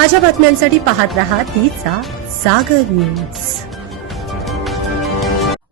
ताज्या बातम्यांसाठी पाहत राहा तिचा Sagar news.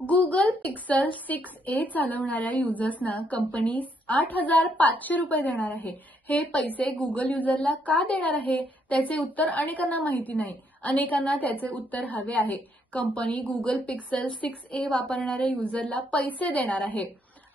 Google Pixel six A चालवणाऱ्या युजर्सना कंपनी आठ हजार पाचशे रुपये देणार आहे. हे पैसे गुगल युजरला का देणार आहे? त्याचे उत्तर अनेकांना माहिती नाही. अनेकांना त्याचे उत्तर हवे आहे. Company Google Pixel six A वापरणाऱ्या युजरला पैसे देणार आहे.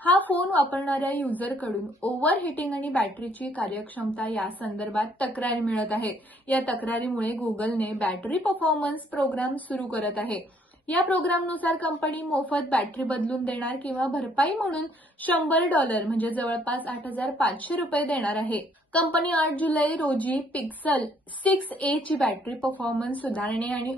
हा फोन वापरणाऱ्या युजरकडून ओव्हर हिटिंग आणि बॅटरीची कार्यक्षमता या संदर्भात तक्रार मिळत आहे. या तक्रारीमुळे गुगलने बॅटरी परफॉर्मन्स प्रोग्राम सुरू करत आहे. या प्रोग्रामनुसार कंपनी मोफत बॅटरी बदलून देणार किंवा भरपाई म्हणून शंभर डॉलर म्हणजे जवळपास आठ हजार पाचशे रुपये देणार आहे. कंपनी आठ जुलै रोजी पिक्सल सिक्स ए ची बॅटरी परफॉर्मन्स सुधारणे आणि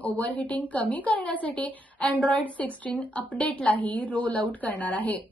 ओव्हरहिटिंग कमी करण्यासाठी अँड्रॉइड सिक्स्टीन अपडेटलाही रोल आउट करणार आहे.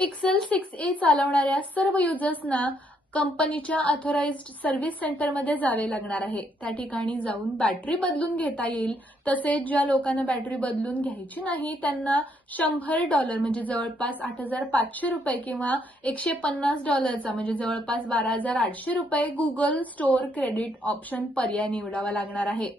पिक्सल सिक्स ए चालवणाऱ्या सर्व युजर्सना कंपनीच्या ऑथोराइज्ड सर्व्हिस सेंटरमध्ये जावे लागणार आहे. त्या ठिकाणी जाऊन बॅटरी बदलून घेता येईल. तसेच ज्या लोकांना बॅटरी बदलून घ्यायची नाही त्यांना शंभर डॉलर म्हणजे जवळपास आठ हजार पाचशे रुपये किंवा एकशे पन्नास डॉलरचा म्हणजे जवळपास बारा हजार आठशे रुपये गुगल स्टोअर क्रेडिट ऑप्शन पर्याय निवडावा लागणार आहे.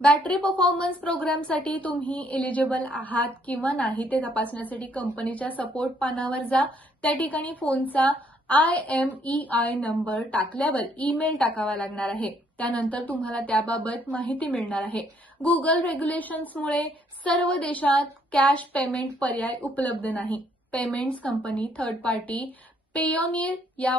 बॅटरी परफॉर्मन्स प्रोग्रामसाठी तुम्ही एलिजिबल आहात किंवा नाही ते तपासण्यासाठी कंपनीच्या सपोर्ट पानावर जा. त्या ठिकाणी फोनचा I M E I number टाकल्यावर ईमेल टाकावा लागणार आहे. त्यानंतर तुम्हाला त्याबाबत माहिती मिळणार आहे. गुगल रेग्युलेशन्समुळे सर्व देशात कॅश पेमेंट पर्याय उपलब्ध नाही. Payments company third party Payoneer या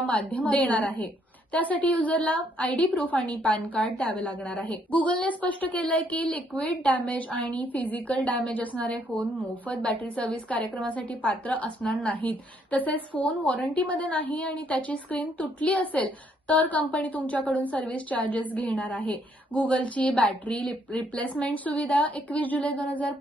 माध्यमातून देणार आहे. त्यासाठी युजरला आयडी प्रूफ आणि पॅन कार्ड द्यावे लागणार आहे. गुगलने स्पष्ट केलंय की लिक्विड डॅमेज आणि फिजिकल डॅमेज असणारे फोन मोफत बॅटरी सर्व्हिस कार्यक्रमासाठी पात्र असणार नाहीत. तसेच फोन वॉरंटीमध्ये नाही आणि त्याची स्क्रीन तुटली असेल तर कंपनी तुमच्याकडून सर्व्हिस चार्जेस घेणार आहे. गुगलची बॅटरी रिप्लेसमेंट सुविधा एकवीस जुलै दोन हजार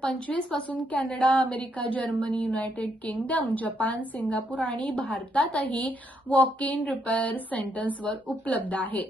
पंचवीसपासून Canada America Germany United Kingdom Japan Singapore आणि भारतातही वॉक इन रिपेअर सेंटर्सवर उपलब्ध आहे.